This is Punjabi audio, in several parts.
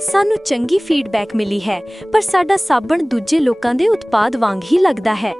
ਸਾਨੂੰ ਚੰਗੀ ਫੀਡਬੈਕ ਮਿਲੀ ਹੈ, ਪਰ ਸਾਡਾ ਸਾਬਣ ਦੂਜੇ ਲੋਕਾਂ ਦੇ ਉਤਪਾਦ ਵਾਂਗ ਹੀ ਲੱਗਦਾ ਹੈ।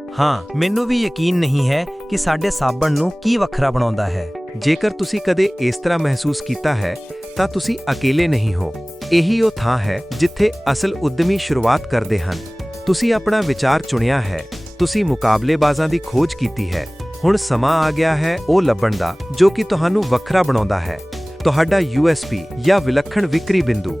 ਹਾਂ, ਮੈਨੂੰ ਵੀ ਯਕੀਨ ਨਹੀਂ ਹੈ ਕਿ ਸਾਡੇ ਸਾਬਣ ਨੂੰ ਕੀ ਵੱਖਰਾ ਬਣਾਉਂਦਾ ਹੈ। ਜੇਕਰ ਤੁਸੀਂ ਕਦੇ ਇਸ ਤਰ੍ਹਾਂ ਮਹਿਸੂਸ ਕੀਤਾ ਹੈ, ਤਾਂ ਤੁਸੀਂ ਅਕੇਲੇ ਨਹੀਂ ਹੋ। ਇਹੀ ਉਹ ਥਾਂ ਹੈ ਜਿੱਥੇ ਅਸਲ ਉਦਮੀ ਸ਼ੁਰੂਆਤ ਕਰਦੇ ਹਨ। ਤੁਸੀਂ ਆਪਣਾ ਵਿਚਾਰ ਚੁਣਿਆ ਹੈ, ਤੁਸੀਂ ਮੁਕਾਬਲੇਬਾਜ਼ਾਂ ਦੀ ਖੋਜ ਕੀਤੀ ਹੈ। ਹੁਣ ਸਮਾਂ ਆ ਗਿਆ ਹੈ ਉਹ ਲੱਭਣ ਦਾ, ਜੋ ਕਿ ਤੁਹਾਨੂੰ ਵੱਖਰਾ ਬਣਾਉਂਦਾ ਹੈ। ਤੁਹਾਡਾ USP ਜਾਂ ਵਿਲੱਖਣ ਵਿਕਰੀ ਬਿੰਦੂ।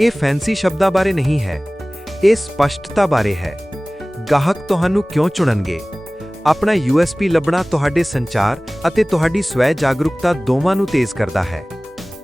ਇਹ ਫੈਂਸੀ ਸ਼ਬਦਾਂ ਬਾਰੇ ਨਹੀਂ ਹੈ। ਇਹ ਸਪਸ਼ਟਤਾ ਬਾਰੇ ਹੈ। ਗਾਹਕ ਤੁਹਾਨੂੰ ਕਿਉਂ ਚੁਣਨਗੇ? ਆਪਣਾ USP ਲੱਭਣਾ ਤੁਹਾਡੇ ਸੰਚਾਰ ਅਤੇ ਤੁਹਾਡੀ ਸਵੈ ਜਾਗਰੂਕਤਾ ਦੋਵਾਂ ਨੂੰ ਤੇਜ਼ ਕਰਦਾ ਹੈ।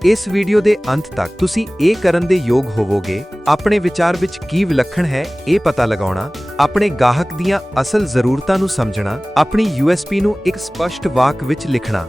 ਇਸ ਵੀਡੀਓ ਦੇ ਅੰਤ ਤੱਕ ਤੁਸੀਂ ਇਹ ਕਰਨ ਦੇ ਯੋਗ ਹੋਵੋਗੇ, ਆਪਣੇ ਵਿਚਾਰ ਵਿੱਚ ਕੀ ਵਿਲੱਖਣ ਹੈ ਇਹ ਪਤਾ ਲਗਾਉਣਾ, ਆਪਣੇ ਗਾਹਕ ਦੀਆਂ ਅਸਲ ਜ਼ਰੂਰਤਾਂ ਨੂੰ ਸਮਝਣਾ, ਆਪਣੀ USP ਨੂੰ ਇੱਕ ਸਪਸ਼ਟ ਵਾਕ ਵਿੱਚ ਲਿਖਣਾ।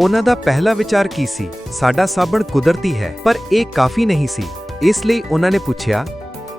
ਉਹਨਾਂ ਦਾ ਪਹਿਲਾ ਵਿਚਾਰ ਕੀ ਸੀ? ਸਾਡਾ ਸਾਬਣ ਕੁਦਰਤੀ ਹੈ, ਪਰ ਇਹ ਕਾਫੀ ਨਹੀਂ ਸੀ। ਇਸ ਲਈ ਉਹਨਾਂ ਨੇ ਪੁੱਛਿਆ,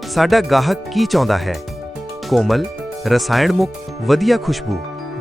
ਸਾਡਾ ਗਾਹਕ ਕੀ ਚਾਹੁੰਦਾ ਹੈ? ਕੋਮਲ, ਰਸਾਇਣ ਮੁਕਤ, ਵਧੀਆ ਖੁਸ਼ਬੂ।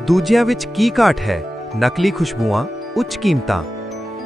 ਦੂਜਿਆਂ ਵਿੱਚ ਕੀ ਘਾਟ ਹੈ? ਨਕਲੀ ਖੁਸ਼ਬੂਆਂ, ਉੱਚ ਕੀਮਤਾਂ।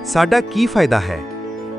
ਸਾਡਾ ਕੀ ਫਾਇਦਾ ਹੈ?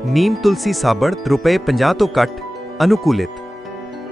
ਨੀਮ ਤੁਲਸੀ ਸਾਬਣ ਰੁਪਏ 50 ਤੋਂ ਘੱਟ, ਅਨੁਕੂਲਿਤ।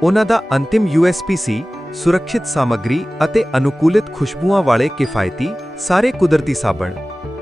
ਉਹਨਾਂ ਦਾ ਅੰਤਿਮ USP ਸੀ, ਸੁਰੱਖਿਅਤ ਸਾਮੱਗਰੀ ਅਤੇ ਅਨੁਕੂਲਿਤ ਖੁਸ਼ਬੂਆਂ ਵਾਲੇ ਕਿਫਾਇਤੀ, ਸਾਰੇ ਕੁਦਰਤੀ ਸਾਬਣ।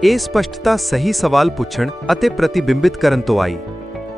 ਇਹ ਸਪਸ਼ਟਤਾ ਸਹੀ ਸਵਾਲ ਪੁੱਛਣ ਅਤੇ ਪ੍ਰਤੀਬਿੰਬਿਤ ਕਰਨ ਤੋਂ ਆਈ।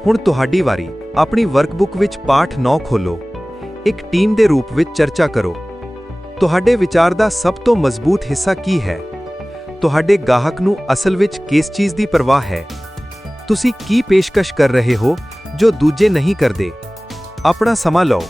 ਹੁਣ ਤੁਹਾਡੀ ਵਾਰੀ। ਆਪਣੀ ਵਰਕਬੁੱਕ ਵਿੱਚ ਪਾਠ 9 ਖੋਲੋ ਇੱਕ ਟੀਮ ਦੇ ਰੂਪ ਵਿੱਚ ਚਰਚਾ ਕਰੋ। ਤੁਹਾਡੇ ਵਿਚਾਰ ਦਾ ਸਭ ਤੋਂ ਮਜ਼ਬੂਤ ਹਿੱਸਾ ਕੀ ਹੈ? ਤੁਹਾਡੇ ਗਾਹਕ ਨੂੰ ਅਸਲ ਵਿੱਚ ਕਿਸ ਚੀਜ਼ ਦੀ ਪਰਵਾਹ ਹੈ? ਤੁਸੀਂ ਕੀ ਪੇਸ਼ਕਸ਼ ਕਰ ਰਹੇ ਹੋ ਜੋ ਦੂਜੇ ਨਹੀਂ ਕਰਦੇ? ਆਪਣਾ ਸਮਾਂ ਲਓ।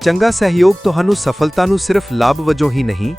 ਚੰਗਾ ਸਹਿਯੋਗ ਤੁਹਾਨੂੰ ਸਫਲਤਾ ਨੂੰ ਸਿਰਫ ਲਾਭ ਵਜੋਂ ਹੀ ਨਹੀਂ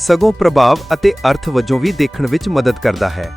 ਸਗੋਂ ਪ੍ਰਭਾਵ ਅਤੇ ਅਰਥ ਵਜੋਂ ਵੀ ਦੇਖਣ ਵਿੱਚ ਮਦਦ ਕਰਦਾ ਹੈ।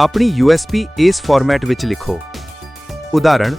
ਆਪਣੀ USP ਇਸ ਫਾਰਮੈਟ ਵਿੱਚ ਲਿਖੋ। ਉਦਾਹਰਣ,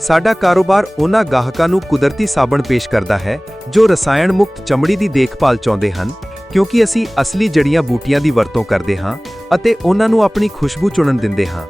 ਸਾਡਾ ਕਾਰੋਬਾਰ ਉਹਨਾਂ ਗਾਹਕਾਂ ਨੂੰ ਕੁਦਰਤੀ ਸਾਬਣ ਪੇਸ਼ ਕਰਦਾ ਹੈ, ਜੋ ਰਸਾਇਣ ਮੁਕਤ ਚਮੜੀ ਦੀ ਦੇਖਭਾਲ ਚਾਹੁੰਦੇ ਹਨ, ਕਿਉਂਕਿ ਅਸੀਂ ਅਸਲੀ ਜੜੀਆਂ ਬੂਟੀਆਂ ਦੀ ਵਰਤੋਂ ਕਰਦੇ ਹਾਂ ਅਤੇ ਉਹਨਾਂ ਨੂੰ ਆਪਣੀ ਖੁਸ਼ਬੂ ਚੁਣਨ ਦਿੰਦੇ ਹਾਂ।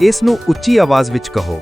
ਇਸ ਨੂੰ ਉੱਚੀ ਆਵਾਜ਼ ਵਿੱਚ ਕਹੋ,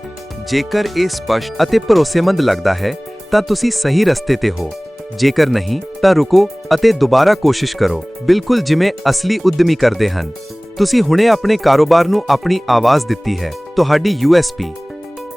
ਜੇਕਰ ਇਹ ਸਪਸ਼ਟ ਅਤੇ ਭਰੋਸੇਮੰਦ ਲੱਗਦਾ ਹੈ, ਤਾਂ ਤੁਸੀਂ ਸਹੀ ਰਸਤੇ ਤੇ ਹੋ। ਜੇਕਰ ਨਹੀਂ, ਤਾਂ ਰੁਕੋ ਅਤੇ ਦੁਬਾਰਾ ਕੋਸ਼ਿਸ਼ ਕਰੋ। ਬਿਲਕੁਲ ਜਿਵੇਂ ਅਸਲੀ ਉਦਮੀ ਕਰਦੇ ਹਨ। ਤੁਸੀਂ ਹੁਣੇ ਆਪਣੇ ਕਾਰੋਬਾਰ ਨੂੰ ਆਪਣੀ ਆਵਾਜ਼ ਦਿੱਤੀ ਹੈ। ਤੁਹਾਡੀ USP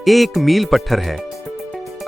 ਇਹ ਇੱਕ ਮੀਲ ਪੱਥਰ ਹੈ।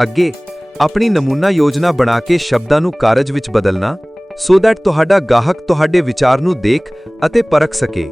ਅੱਗੇ, ਆਪਣੀ ਨਮੂਨਾ ਯੋਜਨਾ ਬਣਾ ਕੇ ਸ਼ਬਦਾਂ ਨੂੰ ਕਾਰਜ ਵਿੱਚ ਬਦਲਣਾ ਸੋ ਦੈਟ ਤੁਹਾਡਾ ਗਾਹਕ ਤੁਹਾਡੇ ਵਿਚਾਰ ਨੂੰ ਦੇਖ ਅਤੇ ਪਰਖ ਸਕੇ।